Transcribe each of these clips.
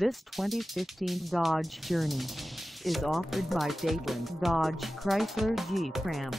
This 2015 Dodge Journey is offered by Dadeland Dodge Chrysler Jeep Ram.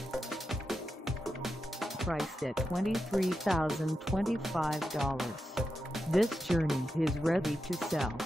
Priced at $23,025, this Journey is ready to sell.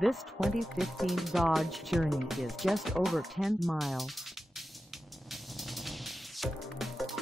This 2015 Dodge Journey is just over 10 miles.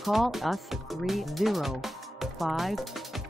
Call us at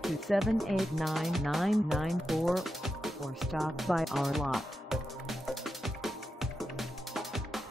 305-278-9994 or stop by our lot.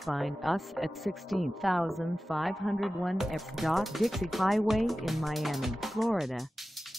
Find us at 16501 S. Dixie Highway in Miami, Florida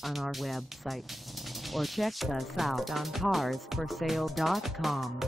on our website or check us out on carsforsale.com.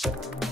Thank